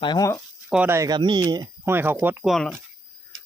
ไปห้อยก็ได้กับมีห้อยเขาคดก้อนละ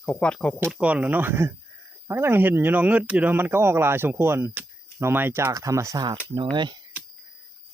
เขาควัดเขาคุดก้อนแล้วเนาะมันก็ยังเห็นอยู่เนาะงึดอยู่เนาะมันก็ออกหลายสมควรหน่อไม้จากธรรมศาสตร์เนาะเอ้ย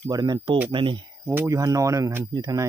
บริเวณปลูกนะนี่โอ้อยู่หันนอหนึ่งหันอยู่ทางใน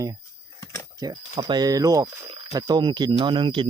เจอเอาไปลวกไปต้มกินเนอหนึ่งกิน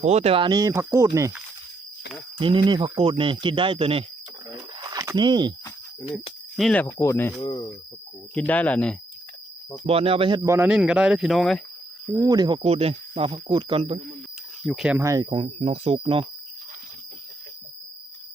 โอ้แต่ว่าอันนี้ผักกูดนี่นี่นี่นี่ผักกูดนี่กินได้ตัวนี้ นี่อันนี้นี่แหละผักกูดนี่เออผักกูดกินได้แหละนี่บอลเนี่ยเอาไปเฮ็ดบอลอันนี้ก็ได้เลยพี่น้องเอ้ อู้ดิผักกูดนี่มาผักกูดก่อนเพิ่นอยู่แคมป์ให้ของนกซุกเนาะ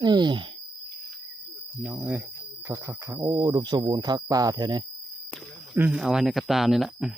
นี่น้องเอ้ยคักคักคักโอ้อุดมสมบูรณ์คักป่าแท้นี่อืมเอาไว้ในกระตานี่ละอืม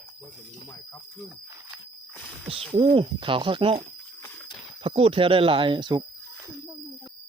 อู้ขาวคักเนาะผักกูดแท้ได้หลายสุก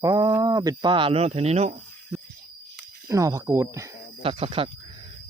ป้าเป็นป่าแล้วเนาะแถวนี้เนาะนอผักกูดคักคักคัก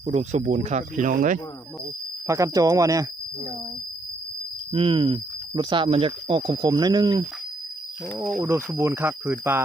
อุดมสมบูรณ์คักพี่น้องเอ้ยมามาพากันจองวะเนี่ย โดย อืมรสชาติมันจะออกขมๆหนิดนึง โอ้อุดมสมบูรณ์คักผืนป่า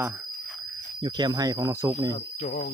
อยู่แคมป์ให้ของน้องซุกนี่ตัดจอง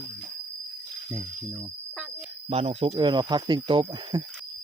นี่พี่น้องทักบ้านน้องซุกเอิ้นว่าพักติ้งตบ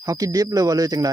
เขากินดิบเลยว่าเลยจังใด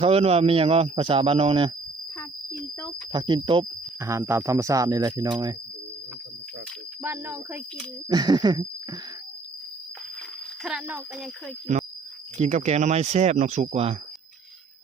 เขาเอิ้นว่ามีหยังก็ภาษาบ้านน้องเนี่ยทักกินต๊บพักกินตบอาหารตามธรรมชาตินี่แหละพี่น้องเอ้ยธรรมชาติเลยบ้านน้องเคยกินขนาดน้องก็ยังเคยกินกินกับแกงหน้ำไม้แซ่บน้องซุกว่า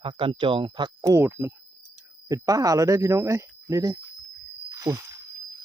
พักกันจองพักกูดมันเป็นป่าแล้วได้พี่น้องเอ้ยนี่ดิอุ้ย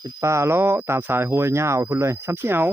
เป็นป่าล้อตามสายห้วยยาวพุ่นเลยซ้ำที่เอา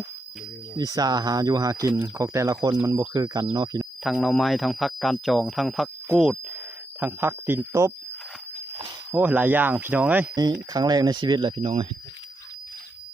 วิชาหาอยู่หากินของแต่ละคนมันบ่คือกันเนาะพี่ทั้งหน่อไม้ทั้งพักการจองทั้งพักกูดทั้งพักตีนตบโอ้หลายอย่างพี่น้องเอ้ยนี่ครั้งแรกในชีวิตเลยพี่น้องเอ้ย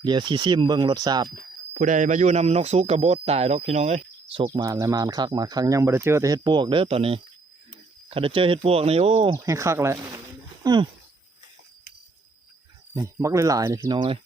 เดี๋ยวซีซิมเบิ่งรสชาติผู้ใดมาอยู่นำนกซุกกระโบดตายดอกพี่น้องเอ้ยสุกมาแล้วมานคักมาครั้งยังบ่ได้เจอแต่เห็ดปวกเด้อตอนนี้ ถ้าได้เจอเห็ดปวกนี่โอ้ให้งคักแหละอืมนี่มักหลายๆนี่พี่น้องเอ้ย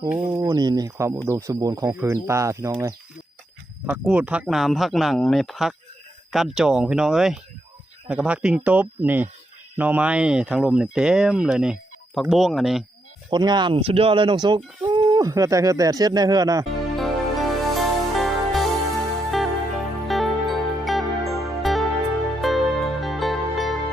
โอ้นี่นี่ความอุดมสมบูรณ์ของพื้นป่าพี่น้องเอ้ยพักกูดพักน้ำพักหนังในพักก้านจองพี่น้องเอ้ยแล้วก็พักติงตบนี่หน่อไม้ทางลมเนี่เต็มเลยนี่พักบ้วงอันนี้ผลงานสุดยอดเลยน้องซุกเฮือแต่เฮือแต่เช็ดแน่เฮือนะ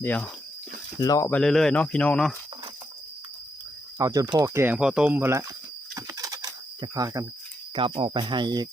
เดี๋ยวเลาะไปเรื่อยๆเนาะพี่น้องเนาะเอาจนพ่อแกงพ่อต้มพอละจะพากันกลับออกไปให้อีก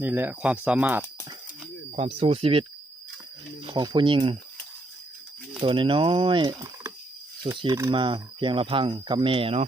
นี่แหละความสามารถความสู้ชีวิตของผู้หญิงตัวน้อยๆ สู้ชีวิตมาเพียงลำพังกับแม่เนาะ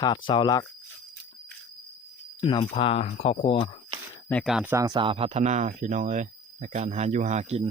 ขาดเสาหลักนำพาครอบครัวในการสร้างสาพัฒนาพี่น้องเอ้ยในการหาอยู่หากิน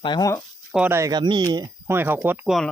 ไปห้อยก็ได้กับมีห้อยเขาคดก้อน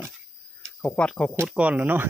เขาควัดเขาคุดก้อนแล้วเนาะ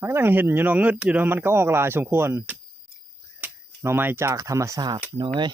มันก็ยังเห็นอยู่เนาะงึดอยู่เนาะมันก็ออกหลายสมควรหน่อไม้จากธรรมศาสตร์เนาะเอ้ย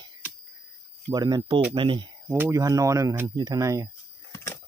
บริเวณปลูกนะนี่โอ้อยู่หันนอหนึ่งหันอยู่ทางใน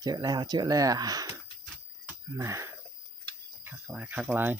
เจอแล้วเจอแล้วมาคักลายคักลาย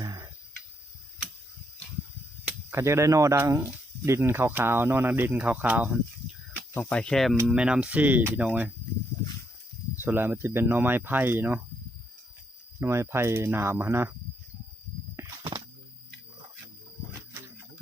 นะเขาจะได้นอดังดินขาวๆนอดังดินขาวๆต้องไปแค่แม่น้ำซี่พี่น้องเอ้ยส่วนใหญ่มันจะเป็นหน่อไม้ไผ่เนาะ หน่อไม้ไผ่หนามอะนะ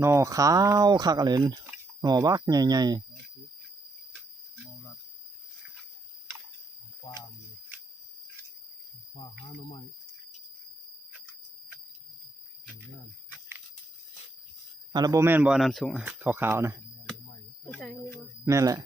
หน่อขาวคักเลยหน่อบักใหญ่ๆปลามีปลาหาหน่อไม้นี่แม่นอันนั้นโบแม่นบ่อันนั้นสูงขาวๆนะแม่นหน่อไม้เข้าใจอยู่ว่าแม่นแหละ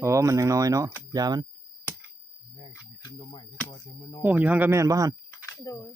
โอ้มันยังน้อยเนาะยามันแม่งสิกินหน่อไม้ที่พอจะมื้อนอนโอ้อยู่ห้างก็แม่นบ้าน โดย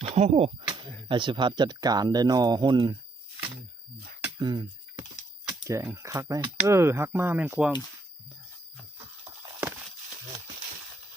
โอ้โหไอสุพัฒน์จัดการได้นอหุ่นอืมแจงคักเลยเออฮักมากแม่นความ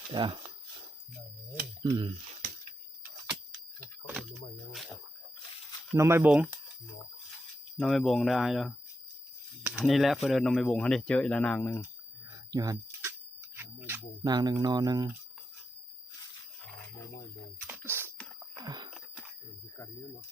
เดี๋ยวอืมเขาเอาหน่อไม้ยังไงหน้ำไม้บงเนาะน้องไม่บงได้แล้วอันนี้แหละเพื่นเดินน้องไม่บงเขาได้เจออีกแล้วนางหนึ่งอยู่หันไม่บ่ง นางหนึ่งนอนหนึ่งอ่าไม่ไม่บ่งเออคือกันนี่เนาะ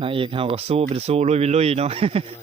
นางเอกเขาก็สู้เป็นสู้ลุยไปลุยเนาะอะไร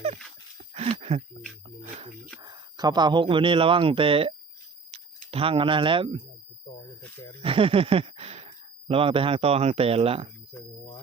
อืมมันเลยเป็นเขาป่าหกแบบนี้ระวังแต่ทางอันนั้นแหล้วย่านติดต่อยังกระแตนระวังแต่ทางต่อทางแตนละมันใส่เอาไว้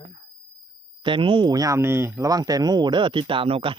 แตนงูยามนี้ระวังแตนงูเด้อติดตามเรากัน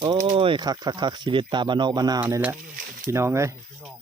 โอ้ยคักคักคักชีวิตตาบ้านนอกบ้านนานี่แหละพี่น้องเอ้ยพี่น้อง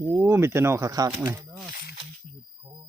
อู้มีแต่นอกคักคักๆนี่เอาเด้อชีวิตของ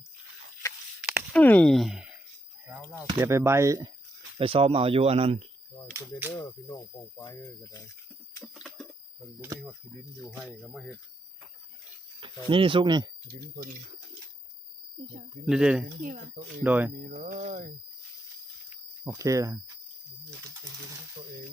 อื้อสาวเล่าเดี๋ยวไปใบไปซ้อมเอาอยู่อันนั้นซอยคนเด้อพี่น้องปองไปเอ้ยก็ได้เพิ่นบ่มีฮอดที่ดินอยู่ให้ก็มาเฮ็ดนี่นี่ซุกนี่ดินเพิ่น นี่เด้ดินของตัวเองโดยมีเลยโอเคละนี่เป็นดินของตัวเอง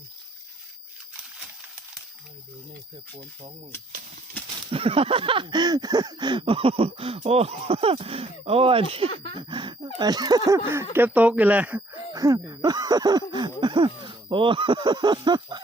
ไม่ดูแม่เสียโปนสองมือโอ้โอ้ยไอ้เก็บตกอีกแล้วนี่นะโอ้ป้า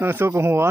น้องซุกกับหัว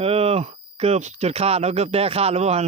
เออ เกือบจุดขาดแล้วเกือบแตะขาดแล้วบ่ฮัน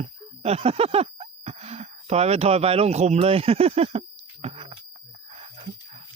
ถอยไปถอยไปลงคุมเลย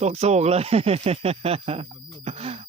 ตกโศกเลย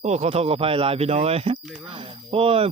โอ้ขอโทษขออภัยหลายพี่น้องเอ้ยเล็กเล่าโอ้ย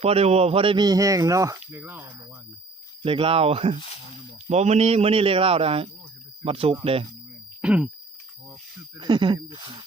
พอได้หัวพอได้มีแห้งเนาะเล็กเล่าอะหมอว่าเล็กเล้าบอกมื้อนี้มื้อนี้เล็กเล้าได้บัดสุกเด้ว่าเต็มจะถูก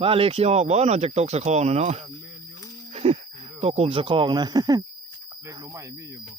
ว่าเล็กสิออกบ่นอกจากตกสะคองนะเนาะตกกลุ่มสะคองนะเล็กหน้องใหม่มีอยู่บ่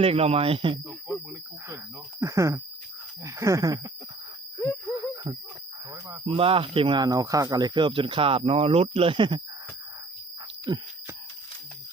เล็กหน่อไม้ตกกดเบิ่งใน Google เนาะถอยมาบ้าทีมงานเอาคักอะไรเกือบจนขาดเนาะหลุดเลย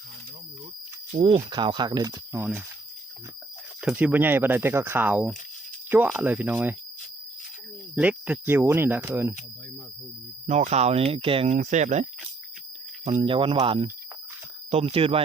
ขาดเนาะมันรุดอู้ขาวคักเด็ดนอนเนี่ยถึงที่บ่ใหญ่ปานใดแต่ก็ขาวจ้วะเลยพี่น้องเอ้ยเล็กแต่จิ๋วนี่แหละเคินเอาใบมากคงดีนอกขาวนี่แกงแซ่บเลย มันจะหวานหวานๆต้มจืดไว้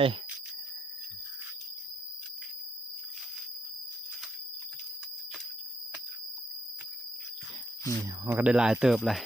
นี่มันก็ได้หลายเติบเลย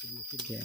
กินกินแกง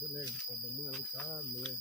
ก็แรงก็บ่เมื่อลังการเลย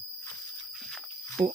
อุ๊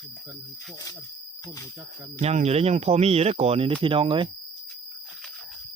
กินกันหันเพาะกันคนรู้จักกันยังอยู่ได้ยังพอมีอยู่ได้ก่อนนี่ได้อพี่น้องเอ้ย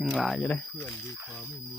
ยังหลายอยู่ได้อเพื่อนดีกว่าไม่มี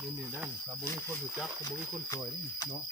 นี่นี่นั่นถ้าบ่มีคนรู้จักก็บ่มีคนซอยนี่เนาะ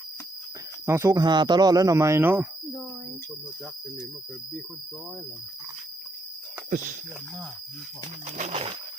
น้องสุกหาตลอดแล้วหน่อไม้เนาะโดยมีคนรู้จักกันนี่มันก็มีคนซอยเหรอเพื่อนมากดีกว่าไม่มีอะไรวะ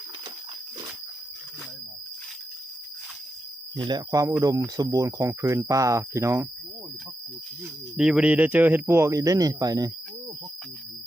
นี่แหละความอุดมสมบูรณ์ของพื้นป่าพี่น้องโอ้ยพักกูดอยู่นี่ดีบดีได้เจอเห็ดปวกอีกได้อนี่ไปนี่โอ้พักกูดนี่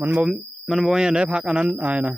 มันบ่มันบ่ยังได้พักอันนั้นอายนะ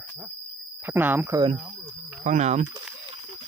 พักน้ำเคินน้ำเออพักน้พั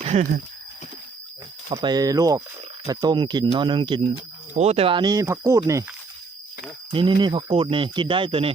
กน้ำเอาไปลวกไปต้มกินเนาะนึ่งกิน โอ้แต่ว่าอันนี้ผักกูดนี่ นี่นี่นี่ผักกูดนี่ กินได้ตัวนี้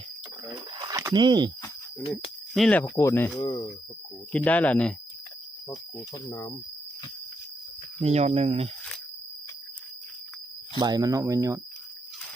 นี่ำนี่นี่แหละผักกูดนี่เออพั กกูดกินได้แหละนี่พักกูดพักน้นี่ยอดหนึ่งนี่ใบมันเนาะเป็นยอด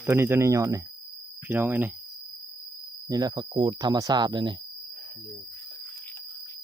ตัวนี้ตัวนี้ยอดนี่พี่น้องไอ้นี่นี่แหละผักกูดธรรมชาติเลยนี่ำเนี่ย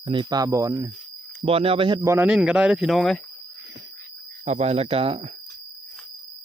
อันนี้ปลาบอนบอนเนี่ยเอาไปเฮ็ดบอนอันนี้ก็ได้เลยพี่น้องเอ้ยเอาไปแล้วก็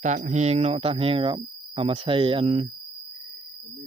ตากแหงเนาะตากแหงก็เอามาใส่อัน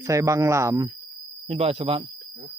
ใส่บังหลามเฮ็ดบอยสบัด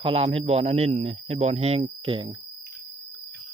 ข้าวหลามเฮ็ดบอนอันนี้นี่เฮ็ดบอนแห้งแกง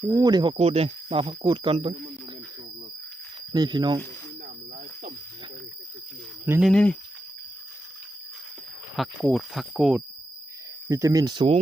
อู้ดิผักกูดดิมาผักกูดก่อนเพิ่นมันบ่แม่นโชคหรอกนี่พี่น้อง นี่นี่นี่ผักกูดผักกูด วิตามินสูง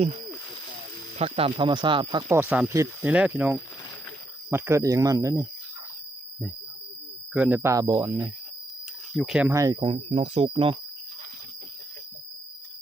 ผักตามธรรมชาติผักปลอดสารพิษนี่แหละพี่น้อง มันเกิดเองมันแล้วนี่นี่เกิดในป่าบ่อนนี่อยู่แคมป์ให้ของนกซุกเนาะ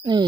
นี่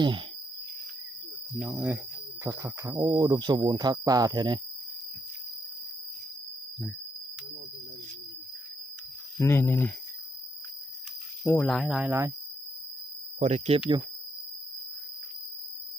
น้องเอ้ยคักคักคักโอ้อุดุมสมบูรณ์คักป่าแท้เนี่ยนี่นี่นี่โอ้หลายหลายหลายพอได้เก็บอยู่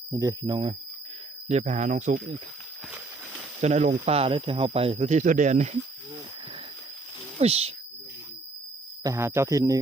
นี่เด็กพี่น้องเอ้ยเรียกไปหาน้องซุกอีกจนได้ลงป่าได้ที่เฮาไปทุกที่ตัวเดียนนี่อุ้ยไปหาเจ้าถิ่นนี่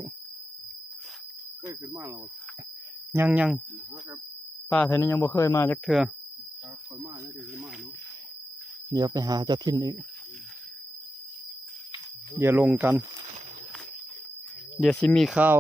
เคยขึ้นมาแล้วยังยังหากับ ป้าเท่านี้ยังบ่เคยมาจักเทื่อตาคอยมาแล้วเดี๋ยวขึ้นมาเนาะเดี๋ยวไปหาเจ้าถิ่นอีกเดี๋ยวลงกัน เดี๋ยวสิมีข้าว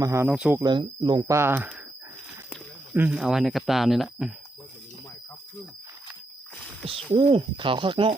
มาหาน้องสุกเลยลงป่าอืมเอาไว้ในกระตานี่แหละอืมว่าจะเป็นใหม่ครับขึ้นอู้ขาวคักเนาะ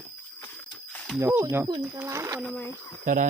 ยอดพูสุดดยอดคุณกระล้าก่อนทำไมจะได้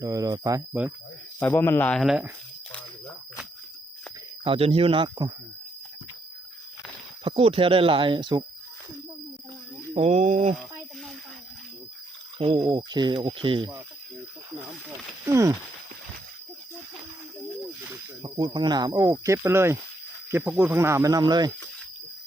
โดยโดยไปเบิ้งไปบ่มันหลายหั่นแหละปลาอยู่แล้ว เอาจนหิวนักกว่าผักกูดแท้ได้หลายสุกคุณต้องทำกระล้าโอ้ไปแต่นอนไปโอ้โอเค โอเคปลาตะปูตกน้ำพร้อมอืมพูดทำงานกันนี่ผักกูดพังหนาม โอ้ เก็บไปเลย เก็บผักกูดพังหนามไปนำเลย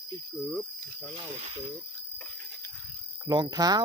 ที่เกิบซาเล่าเกิบรองเท้า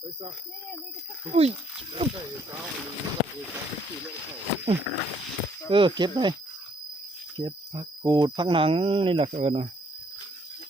ไปซะนี่เดี๋ยวนี้จะพูดอุ้ยแล้วใส่เท้าอันนี้ต้องไปใส่ที่แล้วเข้าเออ เก็บเลยเก็บผักกูดผักหนังนี่แหละเอิญว่า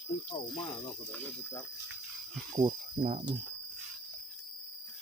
คุณเข้ามาเราก็ได้เราไปจับผักกูดหนาม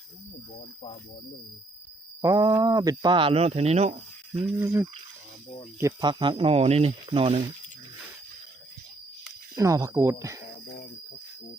โอ้บอลปลาบอลเลยอ๋อเป็นป่าแล้วเนาะแถวนี้เนาะอืมปลาบอลเก็บผักหักหนอนี่นี่หนอหนึ่งหนอผักกูดปลาบอลพักกูด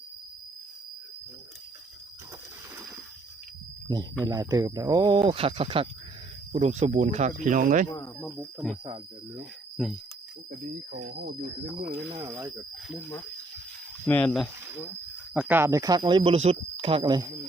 นี่ได้หลายเติบแล้วโอ้คักคักคักอุดมสมบูรณ์คักพี่น้องเอ้ยมามาบุกธรรมศาสตร์แบบนี้ นี่มันก็ดีเขาเฮาอยู่ในเมืองหน้าไรกับมุกมักแม่นเลยอากาศได้คักเลยบริสุทธิ์คักเลยมัน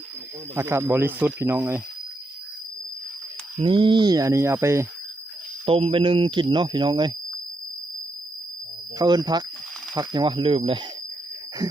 อากาศบริสุทธิ์พี่น้องเอ้ยนี่อันนี้เอาไปต้มไปนึ่งกินเนาะพี่น้องเอ้ยเขาเอิ้นพักพักยังวะลืมเลย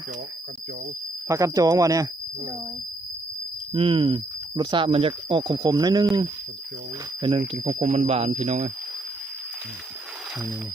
จอกกันจองพักกันจองวะเนี่ยโดยอืมรสชาติมันจะออกขมๆหนิดนึงกันจองไปนึ่งกินขมๆมันบานๆพี่น้องเอ้ย นี่นี่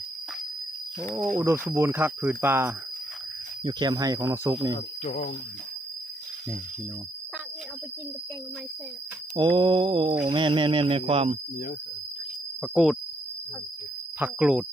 โอ้อุดมสมบูรณ์คักผืนป่าอยู่แคมป์ให้ของน้องซุกนี่กันจองนี่พี่น้องถ้านี่เอาไปกินกับแกงไม้แซ่บโอ้โอ้โอ้แม่นแม่นแม่นแม่นความมียังผักกูดผักกรูด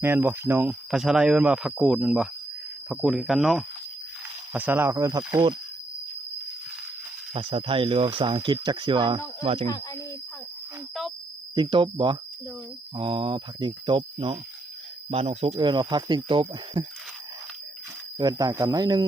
แม่นบ่พี่น้องภาษาไทยเอิ้นว่าผักกูดแมันบ่ผักกูดคือกันเนาะภาษาลาวเขาเอิ้นผักกูด ภาษาไทยหรือว่าภาษาอังกฤษจักสิว่าน้องเอิญว่าจังผักอันนี้ผักอินตบ ติงตบบ่ โดยอ๋อผักติงตบเนาะบ้านนกซุกเอิ้นว่าผักติงตบ เอิ้นต่างกันหน่อยหนึง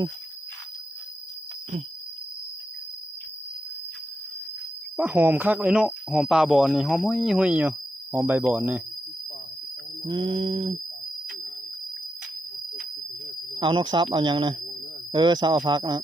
ว่าหอมคักเลยเนาะหอมปลาบอนนี่หอมหุยหุยอยู่หอมใบบอนนี่อืมเอานกซับเอาหยังนะเออซับเอาพักนะ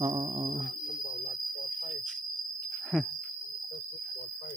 อ๋ออ๋ออ๋อ มันเบาลัดปลอดภัยก็สุกปลอดภัย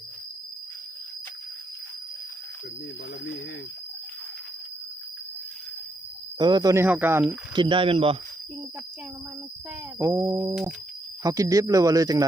เป็นนี่บารมีแห้ง เออตัวนี้เฮาการกินได้แม่นบ่กินกับแกงน้ำมันมันแซ่บโอ้เฮากินดิบเลยว่าเลยจังใด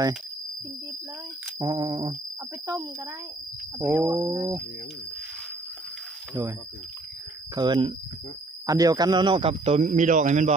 กินดิบเลยอ๋ออ๋ออ๋อเอาไปต้มก็ได้เอาไปโอ้ลวกนะเลี้ยงโดยเคินอันเดียวกันแล้วเนาะกับตัวมีดอกนี่แม่นบ่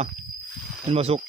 แม่นบ่สุก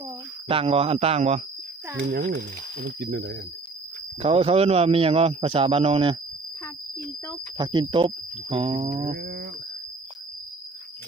บอกต่างบ่อันต่างบ่จ้ามันยังเลยมันกินอะไรอันเขาเขาเอิ้นว่ามีหยังก็ภาษาบ้านน้องเนี่ยผักกินตบผักกินตบอ๋อ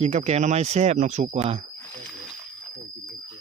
กินกับแกงหน่อไม้แซ่บน้องสุกว่า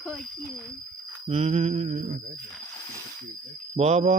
เคยกินอืมบ่บ่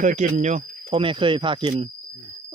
เคยกินอยู่พ่อแม่เคยพากิน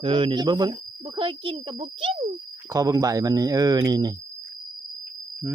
เออนี่เบิ่งเบิ่งบ่เคยกินกับบ่กินขอเบิ่งใบมันนี่เออนี่นี่อื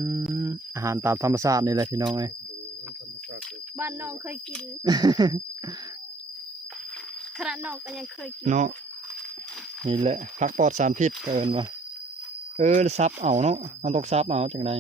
มอาหารตามธรรมชาตินี่แหละพี่น้องเอ้ยบ้านน้องเคยกินขนาดน้องก็ยังเคยกินเนาะนี่แหละผักปลอดสารพิษก็เอิ้นว่า เออซับเอาเนาะมันต้องซับเอาจังได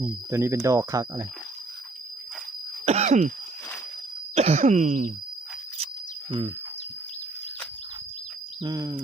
นี่ตัวนี้เป็นดอกคักอะไรอืมอืมอืม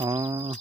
อ๋อ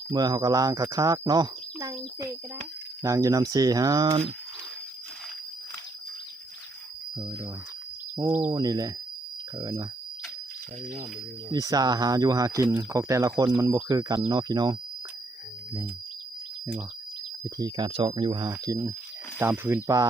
เมื่อเขากำลังคักๆเนาะดังเซก็ได้นางอยู่นำสีฮานโดยโดยโอ้นี่แหละเขินวะ วิชาหาอยู่หากินของแต่ละคนมันบ่คือกันเนาะพี่น้องนี่นี่บอกวิธีการสอกอยู่หากินตามพื้นป่า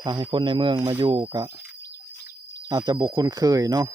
ถ้าให้คนในเมืองมาอยู่ก็อาจจะบุคุ้นเคยเนาะ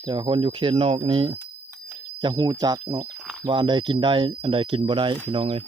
แต่ว่าคนอยู่เขตนอกนี้ จะฮู้จักเนาะว่าอันใดกินได้ อันใดกินบ่ได้พี่น้องเอ้ย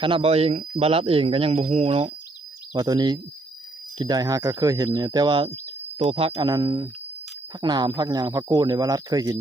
ขณะบ่เองบาลัดเองก็ยังบ่ฮู้เนาะว่าตัวนี้ กินได้หาก็เคยเห็นเนี่ยแต่ว่าตัวพักอันนั้นพักน้ำพักหยางพักกูดในยบาลัดเคยกิน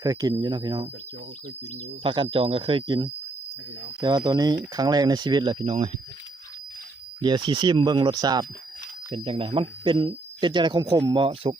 เคยกินอยู่เนาะพี่น้องกระจองเคยกินอยู่พักกันจองก็เคยกินให้น้ำแต่ว่าตัวนี้ครั้งแรกในชีวิตแหละพี่น้องเอ้ยเดี๋ยวซีซิมเบิ่งรสชาติเป็นจังไดมันเป็นเป็นจังไดขมๆบ่สุก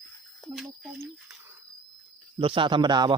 มันบ่คมรสชาติธรรมดาบ่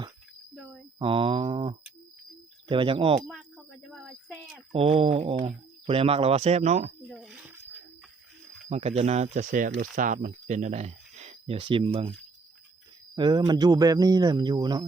โดยอ๋อแต่ว่ายังออกมากเขาก็จะว่าว่าแซ่บโอ้โอ้ผู้ใดมักแล้วว่าแซ่บเนาะโดย มันก็จะน่าจะแซ่บรสชาติมันเป็นอะไรเดี๋ยวซิมเบิ่งเออ มันอยู่แบบนี้เลยมันอยู่เนาะ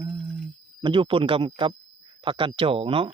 มันอยู่ปนกับกับผักกันจองเนาะ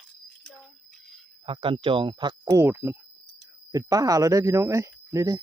ผักกันจองผักกูดมันเป็นป่าแล้วได้พี่น้องเอ้ยนี่ดิ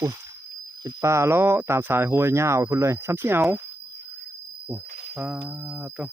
อุ้ยเป็นป่าเลาะตามสายห้วยยาวพุ่นเลยซ้ำที่เอาโอ้ป่าต้อง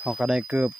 เขาก็ได้เกือบ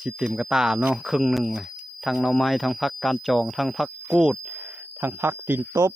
สิเต็มกระตาเนาะครึ่งหนึ่งเลย ทั้งหน่อไม้ทั้งผักการจองทั้งผักกูดทั้งผักตีนตบ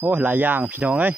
โอ้ยหลายอย่างพี่น้องเอ้ย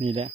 นี่แหละ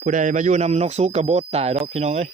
ผู้ใดมาอยู่นำนกซุกกระโบดตายดอกพี่น้องเอ้ย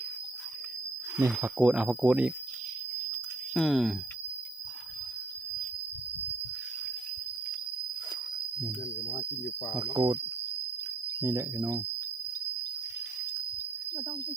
นี่ผักกูดเอาผักกูดอีก อืมเพื่อนก็มากินอยู่ป่าผักเนาะกูดนี่แหละพี่น้องบ่ต้องไป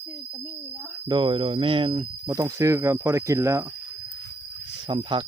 ซื้อกระมี่แล้ว โดยโดยแม่นบ่ต้องซื้อกันพอได้กินแล้ว สัมผัก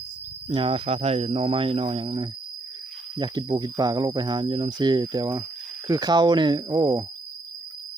ยาคาไทยหนอไม้หนออย่างนี้อยากกินปูกินปลาก็ลงไปหาอยู่น้ำซีแต่ว่า คือข้าวนี่ โอ้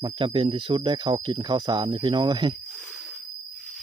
มันจำเป็นที่สุดได้ข้าวกินข้าวสารนี่พี่น้องเอ้ย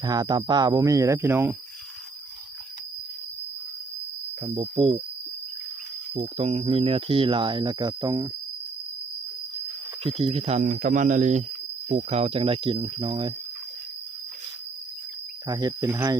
หาตามป่าบ่มีแล้วพี่น้องกันบ่ปลูก ปลูกต้องมีเนื้อที่หลายแล้วก็ต้องพิธีพิถันกับมันอะไร ปลูกข้าวจังได้กินพี่น้องเอ้ยถ้าเฮ็ดเป็นให้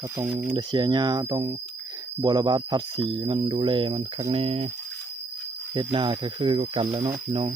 ก็ต้องได้เสียหญ้าต้องบวระบาดพัดสีมันดูแลมันคักแน่เฮ็ดนาก็คือกันแล้วเนาะพี่น้อง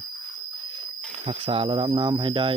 รักษาระดับน้ำให้ได้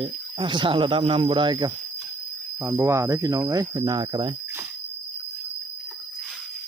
รักษาระดับน้ำบ่ได้ก็ผ่านบ่ว่าได้พี่น้องเอ้ยเฮ็ดนาก็ได้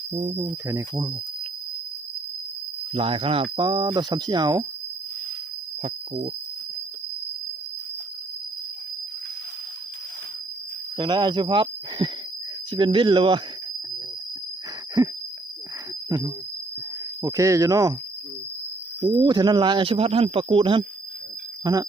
โอ้แถวนี้เขาหลายขนาดป้าดอกซ้ำสิเอาผักกูด จังได้อาชุพัฒน์สิเป็นวินแล้ววะโอเคอยู่เนาะอู้แถวนั้นหลายอาชุพัฒน์หันประกูดหันหันน่ะ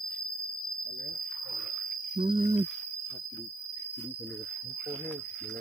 เอาแล้วอืมเอากินกินไปเลยโอ้โหยังไง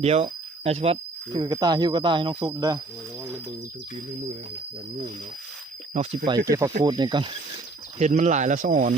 เดี๋ยวอาชุพัฒน์คือกระตายหิ้วกระตายให้น้องสุกเด้อเอาระวังระเบิดทั้งตีนทั้งมือเลยอย่างงูเนาะน้องสิไปเก็บผักกูดนี่ก่อนเห็นมันหลายแล้วสะอ่อน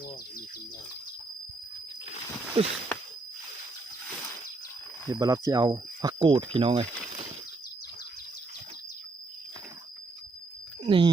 ก็มีสัญญาณ เดี๋ยวบรับจะเอาผักกูดพี่น้องเลยนี่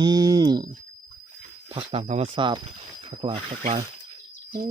ผักตามธรรมชาติผักหลายผักหลายอู้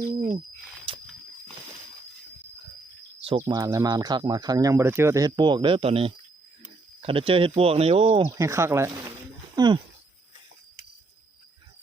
โชคมาและมานคักมาคักยังบ่ได้เจอแต่เห็ดปวกเด้อตอนนี้คันได้เจอเห็ดปวกนี่โอ้ให้คักแหละอืม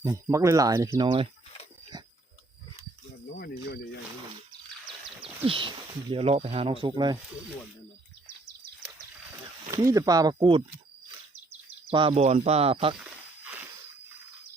นี่มักหลายๆนี่พี่น้องเลย เยอะนี่อย่างนี้มันเดี๋ยวเลาะไปหาน้องสุกเลยอ้วนๆนั่นน่ะนี่แต่ปลาปลากูด ปลาบอนปลาพัก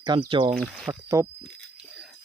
กันจองพักตบ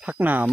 พักหนาม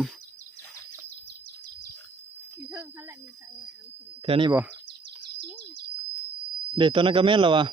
มีเทิงเขาแหละมีทางน้ำแถวนี้บ่เด็ดตอนนั้นก็แม่นแล้ววะ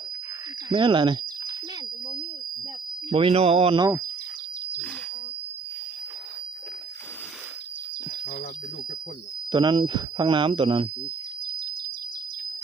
แม่นอะไรนี่แม่นแต่บ่มีแบบบ่มีโนอ่อนเนาะ เอาเราเป็นลูกจะคนน่ะตัวนั้นพักน้ำตัวนั้น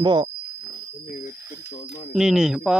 บ่ตัวนี้เป็นโซนมานี่นี่ปลา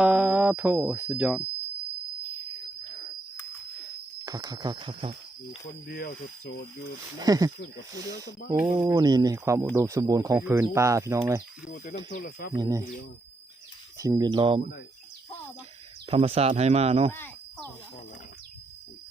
โถสุดยอดคักคักคักคักคักอยู่คนเดียวโสดๆอยู่นั่งขึ้นกับผู้เดียวสบายโอ้นี่นี่ความอุดมสมบูรณ์ของพื้นป่าพี่น้องเลย อยู่แต่น้ำโทรศัพท์นี่นี่ ผู้เดียวสิ่งแวดล้อม บ่ได้พ่อบ่ธรรมชาติให้มาเนาะได้พ่อบ่พ่อละ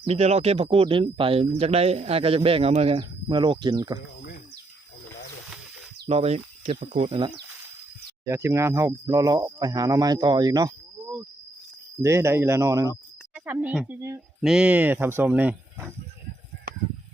มีแต่เราเก็บผักกูดนี่ไปอยากได้อายก็อยากแบ่งเอาเมื่อกัน เมื่อโลกกินก็เออเอาแม่เอาหลายๆเลยรอไปเก็บผักกูดนั่นละเดี๋ยวทีมงานเฮาเลาะๆไปหาหน่อไม้ต่ออีกเนาะเด้ได้อีกแล้วหนอหนึงทำนี้ซื่อนี่ทำส้มนี่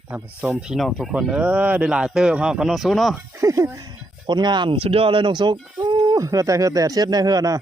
ทำส้มพี่น้องทุกคนเออได้หลายเติบเฮาก็น้องสุกเนาะๆผลงานสุดยอดเลยน้องสุกอู้เฮือแต่เฮือแต่เช็ดในเฮือนะ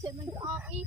เสร็จมันก็ออกอีก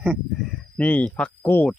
นี่พักกูด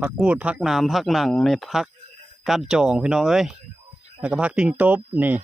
พักกูดพักน้ำพักหนังในพัก ก้านจองพี่น้องเอ้ยแล้วก็พักติงตบนี่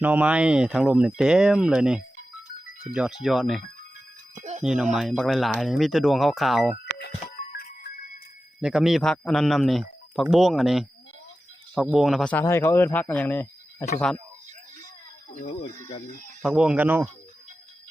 หน่อไม้ทางลมนี่เต็มเลยนี่สุดยอดสุดยอดนี่นี่หน่อไม้บักหลายๆนี่มีแต่ดวงขาวๆนี่ก็มีพักอันนั้นนำนี่พักโบงอันนี้พักโบงนะภาษาไทยเขาเอิ้นพักอนอย่างนี้อาชุพันธ์เออเออคือกันนะพักโบงกันเนาะ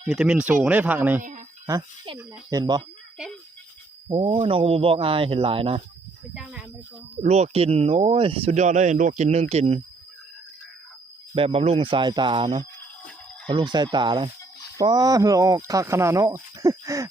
วิตามินสูงได้พักนี่ฮะเห็นนะเห็นบ่เห็นโอ้ยน้องก็บ่บอกอายเห็นหลายนะ ไปจ้างน้ำไปก่อนลวกกิน โอ้ย สุดยอดเลยลวกกินนึ่งกิน แบบบำรุงสายตาเนาะบำรุงสายตาเลยป้าเหงื่อออกคักขนาดเนาะ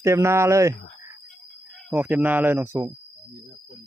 เต็มหน้าเลยออกเต็มหน้าเลยน้องสุงมีนะคน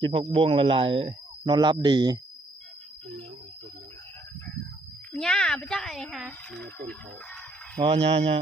กินผักบวงละลายๆนอนรับดีมีนะต้นนะหญ้าไปจ้างไอ้ฮะมีนะต้นเขา อ๋อเนี่ยเนี่ย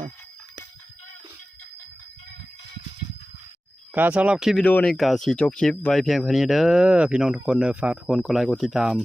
การสำหรับคลิปวิดีโอนี้ก็สีจบคลิปไว้เพียงเท่านี้เด้อพี่น้องทุกคนเด้อฝากทุกคนกดไลค์กดติดตาม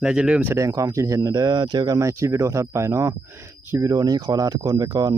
และอย่าลืมแสดงความคิดเห็นนะเด้อเจอกันใหม่คลิปวิดีโอถัดไปเนาะคลิปวิดีโอนี้ขอลาทุกคนไปก่อน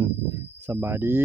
สบายดี